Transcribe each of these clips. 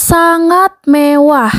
Sangat mewah.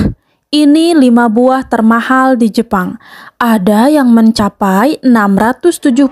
Ini lima buah termahal di Jepang. Ada yang mencapai 672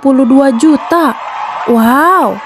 juta. Wow.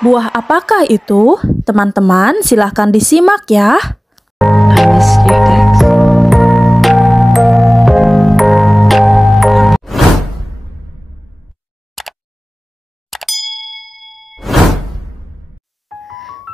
Buah apakah itu? Teman-teman, silahkan disimak ya.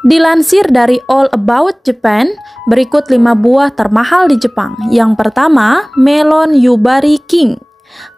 Dilansir dari All About Japan, berikut 5 buah termahal di Jepang. Yang pertama, melon Yubari King.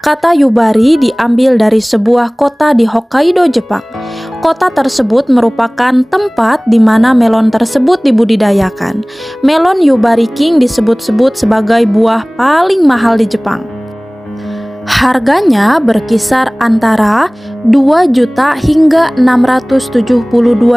Kata Yubari diambil dari sebuah kota di Hokkaido, Jepang. Kota tersebut merupakan tempat di mana melon tersebut dibudidayakan. Melon Yubari King disebut-sebut sebagai buah paling mahal di Jepang. Harganya berkisar antara 2 juta hingga 672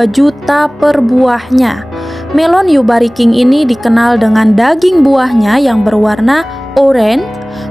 juta per buahnya. Melon Yubari King ini dikenal dengan daging buahnya yang berwarna oranye.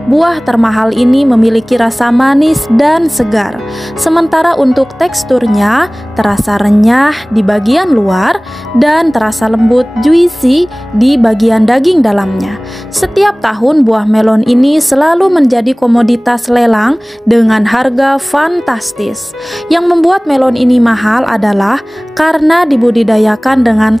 Buah termahal ini memiliki rasa manis dan segar. Sementara untuk teksturnya terasa renyah di bagian luar dan terasa lembut juicy di bagian daging dalamnya. Setiap tahun buah melon ini selalu menjadi komoditas lelang dengan harga fantastis. Yang membuat melon ini mahal adalah karena dibudidayakan dengan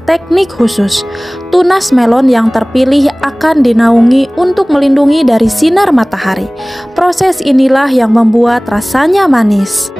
teknik khusus. Tunas melon yang terpilih akan dinaungi untuk melindungi dari sinar matahari. Proses inilah yang membuat rasanya manis.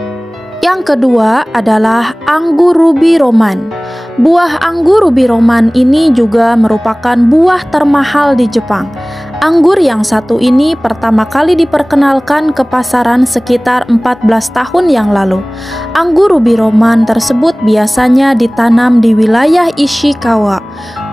Yang kedua adalah anggur ruby roman. Buah anggur ruby roman ini juga merupakan buah termahal di Jepang. Anggur yang satu ini pertama kali diperkenalkan ke pasaran sekitar 14 tahun yang lalu. Anggur ruby roman tersebut biasanya ditanam di wilayah Ishikawa.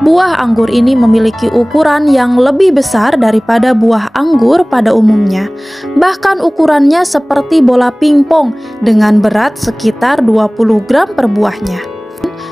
Buah anggur ini memiliki ukuran yang lebih besar daripada buah anggur pada umumnya. Bahkan ukurannya seperti bola pingpong dengan berat sekitar 20 gram per buahnya.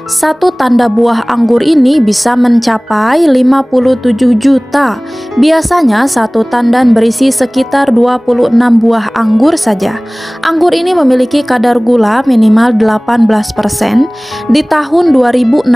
Satu tanda buah anggur ini bisa mencapai 57 juta. Biasanya satu tandan berisi sekitar 26 buah anggur saja. Anggur ini memiliki kadar gula minimal 18%. Di tahun 2016,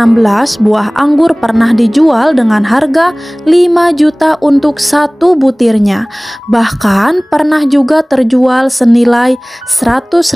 buah anggur pernah dijual dengan harga 5 juta untuk satu butirnya. Bahkan pernah juga terjual senilai 155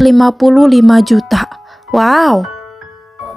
juta. Wow!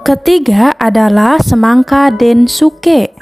Ketiga adalah semangka densuke.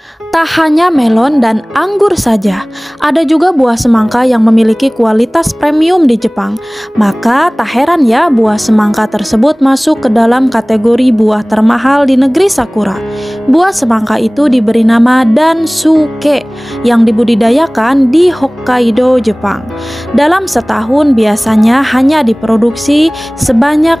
Tak hanya melon dan anggur saja, ada juga buah semangka yang memiliki kualitas premium di Jepang. Maka tak heran ya buah semangka tersebut masuk ke dalam kategori buah termahal di negeri Sakura. Buah semangka itu diberi nama Dansuke yang dibudidayakan di Hokkaido, Jepang. Dalam setahun biasanya hanya diproduksi sebanyak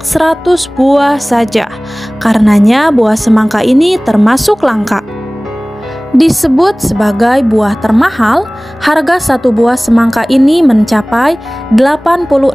100 buah saja. Karenanya buah semangka ini termasuk langka. Disebut sebagai buah termahal, harga satu buah semangka ini mencapai 86,7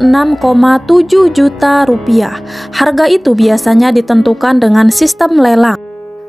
juta rupiah. Harga itu biasanya ditentukan dengan sistem lelang.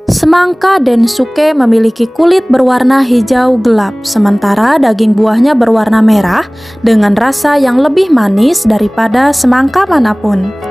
Semangka densuke memiliki kulit berwarna hijau gelap, sementara daging buahnya berwarna merah dengan rasa yang lebih manis daripada semangka mana pun.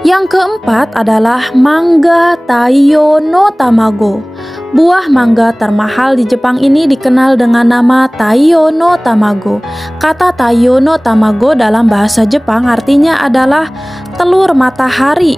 Yang keempat adalah mangga Taiyo no Tamago. Buah mangga termahal di Jepang ini dikenal dengan nama Taiyo no Tamago. Kata Taiyo no Tamago dalam bahasa Jepang artinya adalah telur matahari.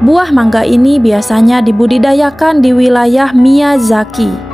Buah mangga ini biasanya dibudidayakan di wilayah Miyazaki.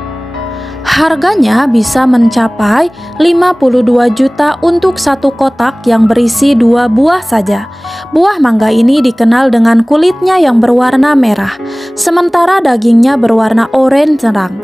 Harganya bisa mencapai 52 juta untuk satu kotak yang berisi dua buah saja. Buah mangga ini dikenal dengan kulitnya yang berwarna merah, sementara dagingnya berwarna oranye cerang,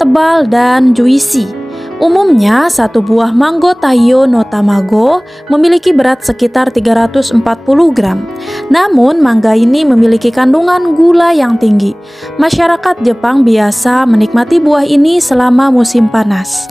tebal dan juicy. Umumnya, satu buah mango Taiyo no Tamago memiliki berat sekitar 340 gram. Namun, mangga ini memiliki kandungan gula yang tinggi. Masyarakat Jepang biasa menikmati buah ini selama musim panas.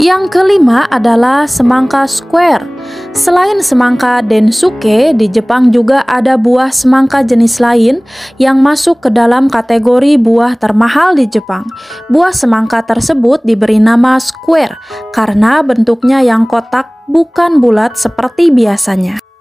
Yang kelima adalah semangka square. Selain semangka densuke, di Jepang juga ada buah semangka jenis lain yang masuk ke dalam kategori buah termahal di Jepang. Buah semangka tersebut diberi nama square karena bentuknya yang kotak bukan bulat seperti biasanya.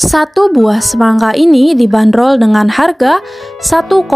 Satu buah semangka ini dibanderol dengan harga 1,9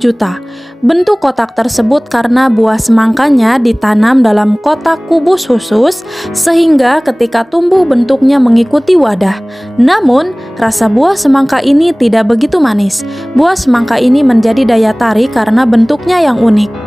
juta. Bentuk kotak tersebut karena buah semangkanya ditanam dalam kotak kubus khusus sehingga ketika tumbuh bentuknya mengikuti wadah. Namun, rasa buah semangka ini tidak begitu manis. Buah semangka ini menjadi daya tarik karena bentuknya yang unik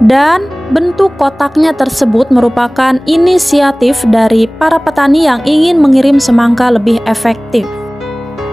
dan bentuk kotaknya tersebut merupakan inisiatif dari para petani yang ingin mengirim semangka lebih efektif.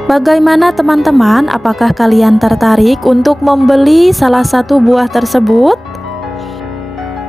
Bagaimana teman-teman? Apakah kalian tertarik untuk membeli salah satu buah tersebut?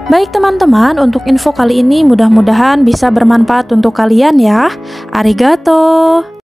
Baik teman-teman, untuk info kali ini mudah-mudahan bisa bermanfaat untuk kalian ya. Arigato.